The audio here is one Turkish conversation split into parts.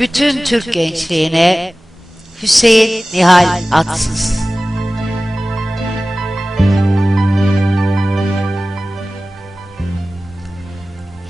bütün Türk gençliğine Hüseyin Nihal Atsız.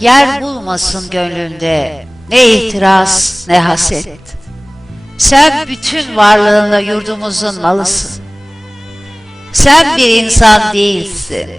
Yer bulmasın gönlünde ne itiraz ne haset. Sen bütün varlığınla yurdumuzun malısın. Sen bir insan değilsin.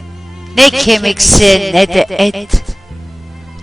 Ne kemiksin ne de et.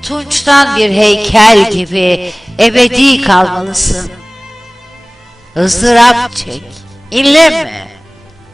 Tunçtan bir heykel gibi ebedi kalmalısın. ızdırap çek, inleme.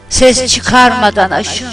Ses çıkarmadan aşın.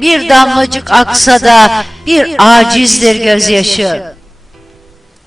Bir damlacık aksa da bir acizdir gözyaşın.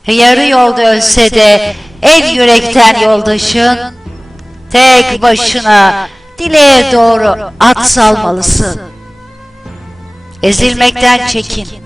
Yarı yolda ölse de en yürekten yoldaşın, tek başına dileğe doğru at salmalısın. Ezilmekten çekinme,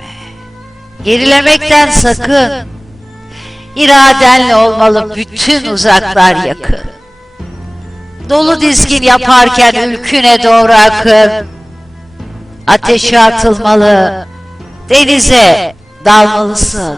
gerilemekten sakın. İradenle olmalı bütün uzaklar yakın. Dolu dizgin yaparken ülküne doğru akın. Ateşe atılmalı, denize dalmalısın.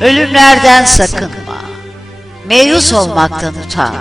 Ölümlerden sakınma. Meyus olmaktan utan.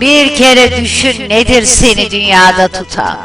Bir kere düşün nedir seni dünyada tutan.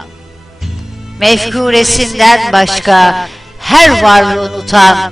Mefkuresinden başka her varlığı unutan.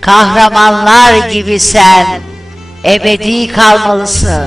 Kahramanlar gibi sen ebedi kalmalısın.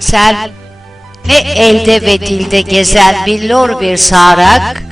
Sen ne elde ve dilde gezen billur bir sağrak,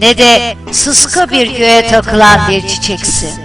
ne de sıska bir göğe takılan bir çiçeksin.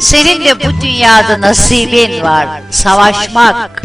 Senin de bu dünyada nasibin var, savaşmak,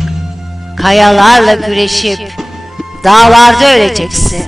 kayalarla güreşip, dağlarda öleceksin.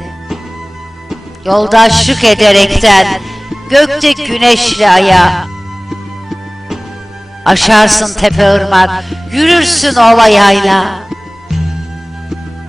Yoldaşlık ederekten, gökte güneşle aya, aşarsın tepe ırmak, yürürsün ova yayla.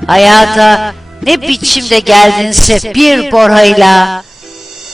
Hayata ne biçimde geldinse bir borayla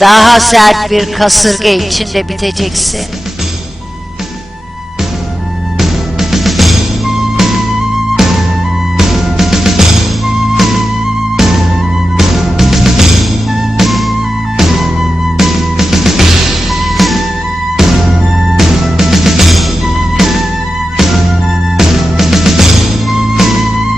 daha sert bir kasırga içinde biteceksin.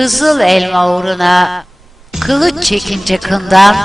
Kızıl elma uğruna kılıç çekince kından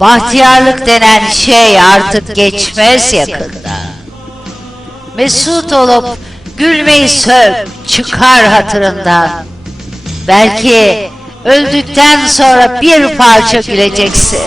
Bahtiyarlık denen şey artık geçmez yakında Mesut olup gülmeyi söv çıkar hatırından. Belki öldükten sonra bir parça güleceksin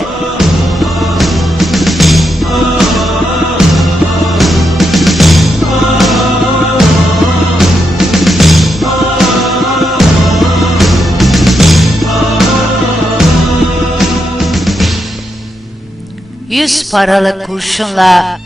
Yüz paralık kurşunla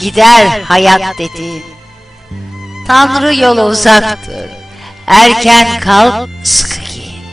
gider hayat dedi. Tanrı yolu uzaktır. Erken kalk sıkı giyin.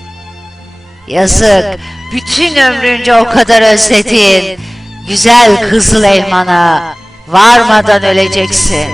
Yazık bütün ömrünce o kadar özledin. Güzel kızıl elmana varmadan öleceksin.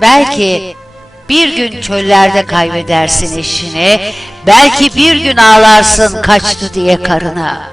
Belki bir gün çöllerde kaybedersin eşini, belki bir gün ağlarsın kaçtı diye karına.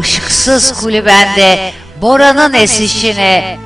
Işıksız kulübende boranın esişini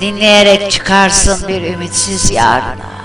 dinleyerek çıkarsın bir ümitsiz yarına.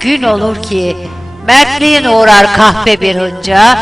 Gün olur ki mertliğin uğrar kahpe bir hınca,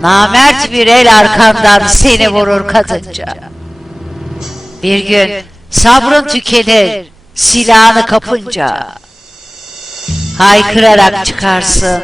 namert bir el arkandan seni vurur kadınca. Bir gün sabrın tükenir, silahını kapınca. Haykırarak çıkarsın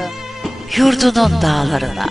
yurdunun dağlarına.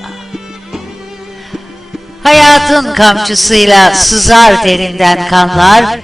Hayatın kamçısıyla sızar derinden kanlar,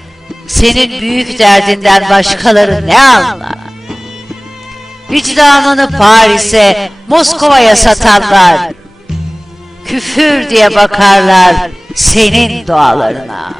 senin büyük derdinden başkaları ne anlar? Vicdanını Paris'e, Moskova'ya satanlar, küfür diye bakarlar senin dualarına.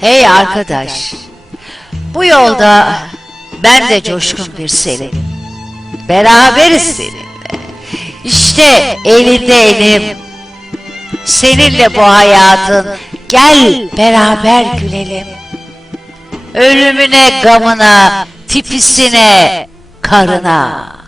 Hey arkadaş, bu yolda ben de coşkun bir Selim. Beraberiz seninle. İşte elinde elim. Seninle bu hayatın gel beraber gülelim. Ölümüne, gamına, tipisine, karına.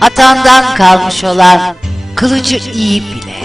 Atandan kalmış olan kılıcı iyi bile.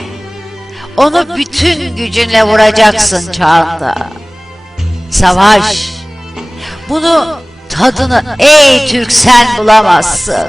Onu bütün gücünle vuracaksın çağında. Savaş. Bunu tadını ey Türk sen bulamazsın.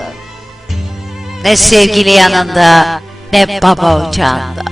Ne sevgili yanında ne baba ocağında.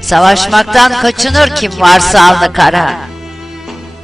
Savaşmaktan kaçınır kim varsa alnı kara.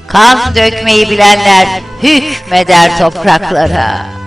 Kan dökmeyi bilenler hükmeder topraklara.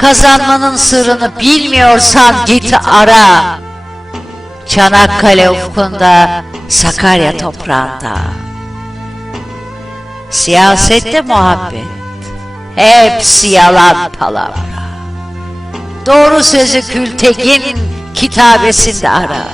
Kazanmanın sırrını bilmiyorsan git ara. Çanakkale ufkunda, Sakarya toprağında. Siyasette muhabbet, hepsi yalan palavra. Doğru sözü Kültekin kitabesinde ara.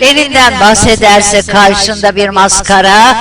Lenin'den bahsederse karşında bir maskara,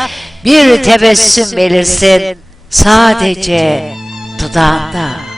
bir tebessüm belirsin sadece dudağında.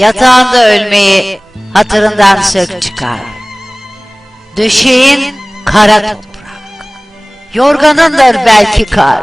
Yatağında ölmeyi hatırından sök çıkar. Döşeğin kara toprak. Yorganındır belki kar.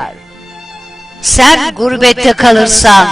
Sen gurbette kalırsan,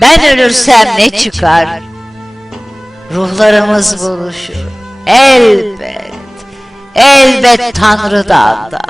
ben ölürsem ne çıkar? Ruhlarımız buluşur. Elbet, elbet Tanrı'dan da.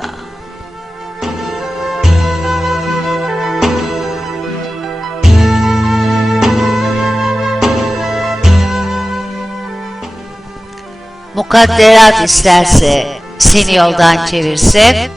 Mukadderat isterse seni yoldan çevirse,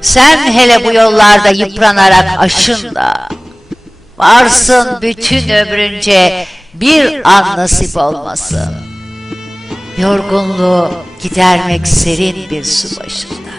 sen hele bu yollarda yıpranarak aşın da, varsın bütün ömrünce bir an nasip olmasın. Yorgunluğu gidermek serin bir su başında.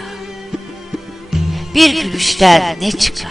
Bir gülüşten ne çıkar,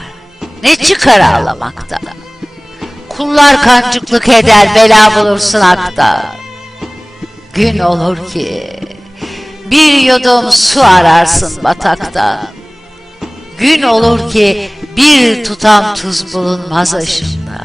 ne çıkar ağlamaktan. Kullar kancıklık eder, bela bulursun akta. Gün olur ki bir yudum su ararsın batakta. Gün olur ki bir tutam tuz bulunmaz aşında.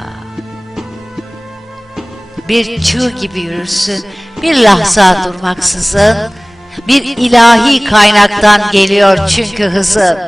Bir çığ gibi yürürsün bir lahza durmaksızın. Bir ilahi kaynaktan geliyor çünkü hızın.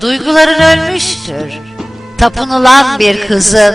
Duyguların ölmüştür. Tapınılan bir kızın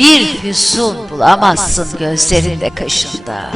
bir hüsun bulamazsın gözlerinde kaşında.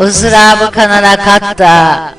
ızdırabı kanana kat da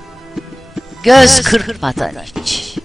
göz kırpmadan iç.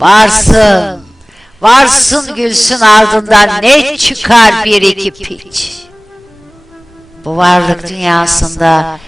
Varsın, varsın gülsün ardından ne çıkar bir iki piç. Bu varlık dünyasında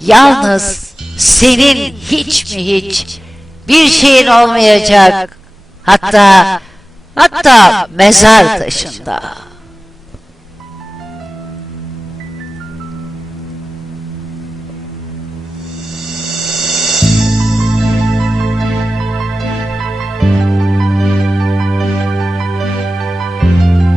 yalnız senin hiç mi hiç bir şeyin olmayacak. Hatta hatta mezar taşında.